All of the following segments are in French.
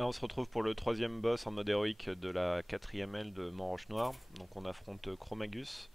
Là on se retrouve pour le troisième boss en mode héroïque de la quatrième aile de Montroche Noir. Donc on affronte Chromagus,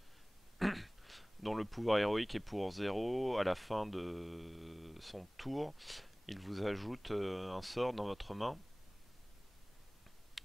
dont le pouvoir héroïque est pour 0. À la fin de son tour, il vous ajoute euh, un sort dans votre main.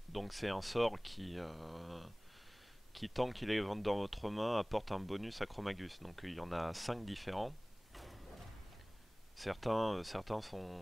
Donc c'est un sort qui, euh, qui tant qu'il est dans votre main, apporte un bonus à Chromagus. Donc il y en a 5 différents. Certains, euh, certains sont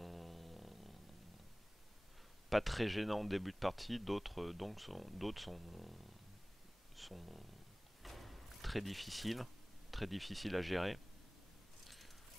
pas très gênants au début de partie, d'autres euh, donc sont, d'autres sont, très difficiles, très difficiles à gérer.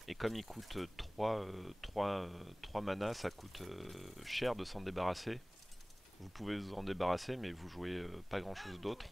Et comme il coûte 3, 3, 3 mana, ça coûte euh, cher de s'en débarrasser. Vous pouvez vous en débarrasser, mais vous jouez euh, pas grand chose d'autre.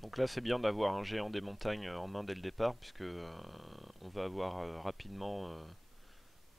Donc là c'est bien d'avoir un géant des montagnes euh, en main dès le départ puisque euh, on va avoir euh, rapidement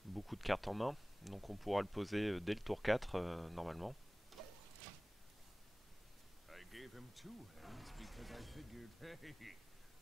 beaucoup de cartes en main. Donc on pourra le poser dès le tour 4 euh, normalement.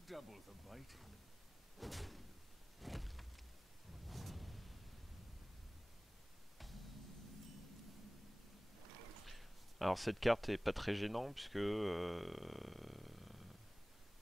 Double the biting. Alors cette carte est pas très gênante puisque euh,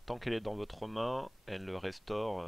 tant qu'elle est dans votre main, elle restaure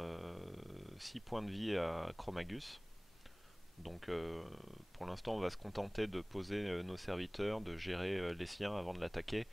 6 points de vie à Chromagus. Donc euh, pour l'instant on va se contenter de poser euh, nos serviteurs, de gérer euh, les siens avant de l'attaquer.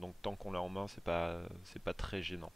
Donc tant qu'on l'a en main c'est pas pas très gênant.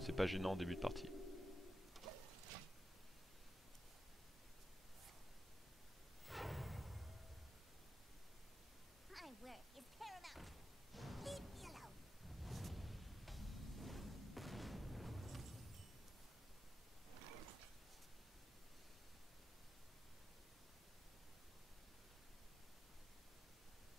C'est pas gênant au début de partie.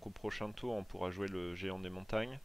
Donc au prochain tour, on pourra jouer le géant des montagnes.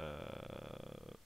euh,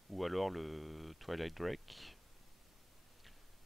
ou alors le Twilight Drake.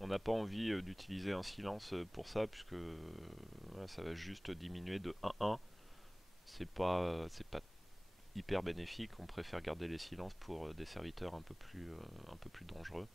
On n'a pas envie euh, d'utiliser un silence euh, pour ça, puisque ça va juste diminuer de 1-1. C'est pas, pas hyper bénéfique. On préfère garder les silences pour des serviteurs un peu plus, un peu plus dangereux.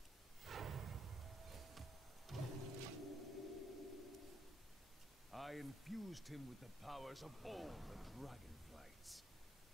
Dragonflights.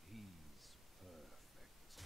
He's perfect.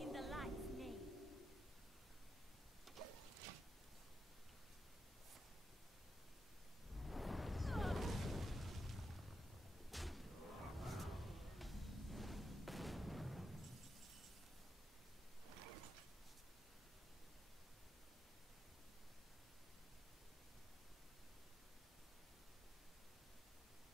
In the light's name.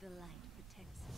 The light protects me.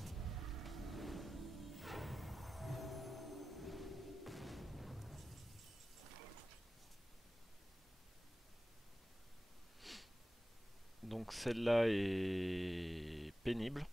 Donc celle-là est pénible.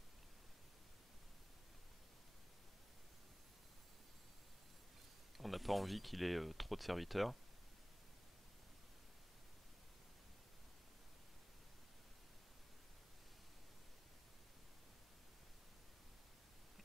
On n'a pas envie qu'il ait euh, trop de serviteurs.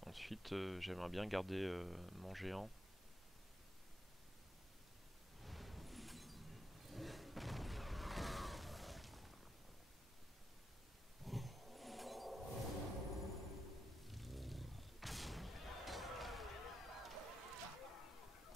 Ensuite, euh, j'aimerais bien garder euh, mon géant.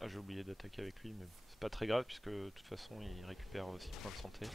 Ah, j'ai oublié d'attaquer avec lui, mais c'est pas très grave puisque de toute façon il récupère 6 points de santé.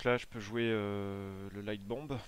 Donc là, je peux jouer euh, le Light Bomb,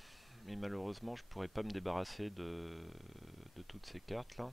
mais malheureusement, je pourrais pas me débarrasser de, de toutes ces cartes là.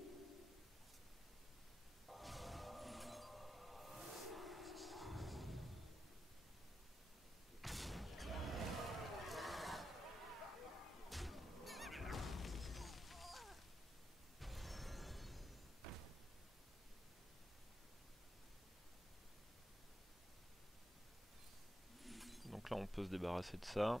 Donc là, on peut se débarrasser de ça.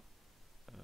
Euh, de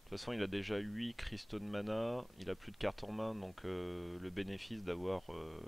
toute façon, il a déjà 8 cristaux de mana, il a plus de cartes en main, donc euh, le bénéfice d'avoir euh,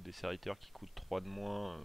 des serviteurs qui coûtent 3 de moins,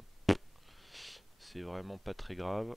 c'est vraiment pas très grave.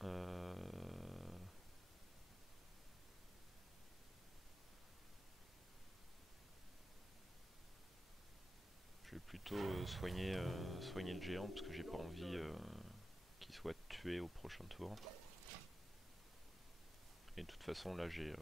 Je vais plutôt soigner, le géant parce que j'ai pas envie qu'il soit tué au prochain tour. Et de toute façon là j'ai euh,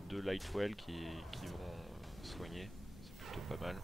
deux Lightwell qui, qui vont euh, soigner, c'est plutôt pas mal.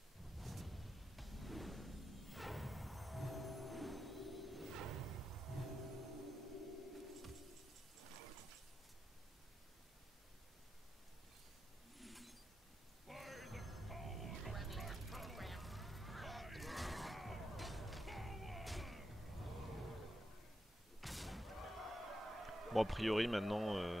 A priori maintenant euh,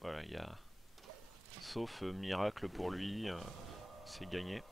voilà il y a sauf euh, miracle pour lui, euh, c'est gagné.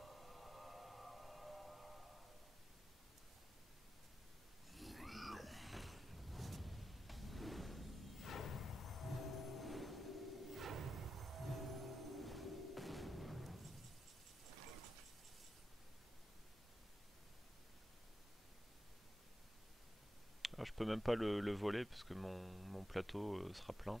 Je peux même pas le, voler parce que mon, plateau euh, sera plein.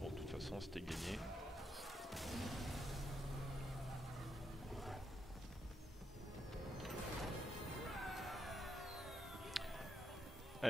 Bon, de toute façon, c'était gagné.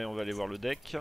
On va aller voir le deck.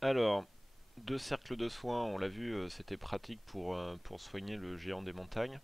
Alors, deux cercles de soins, on l'a vu, euh, c'était pratique pour, euh, pour soigner le géant des montagnes.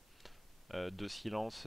Euh, deux silences,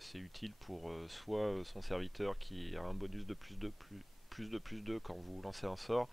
c'est utile pour soit son serviteur qui a un bonus de plus 2, plus, plus de plus 2 quand vous lancez un sort,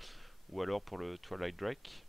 ou alors pour le Twilight Drake.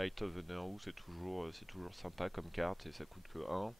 Light of the Nehru, c'est toujours, euh, c'est toujours sympa comme carte et ça coûte que 1.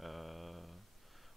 Euh,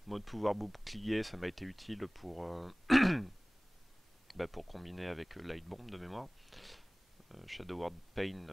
mode pouvoir bouclier, ça m'a été utile pour, euh, bah, pour combiner avec Light Bomb de mémoire. Euh, Shadow Ward Pain,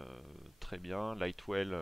très bien. Lightwell,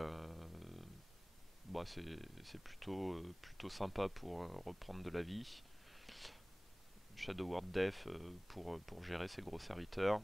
bah, c'est plutôt, plutôt sympa pour reprendre de la vie. Shadow Ward Def euh, pour, pour gérer ses gros serviteurs.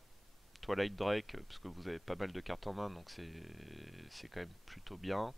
Twilight Drake, parce que vous avez pas mal de cartes en main, donc c'est quand même plutôt bien.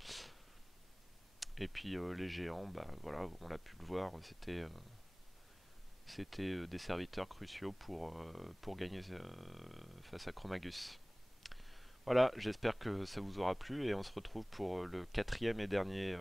Et puis euh, les géants, bah voilà, on l'a pu le voir, c'était euh, euh, des serviteurs cruciaux pour, gagner face à Chromagus. Voilà, j'espère que ça vous aura plu et on se retrouve pour le quatrième et dernier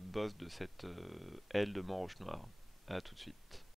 boss de cette aile de Mont Roche Noire. A tout de suite.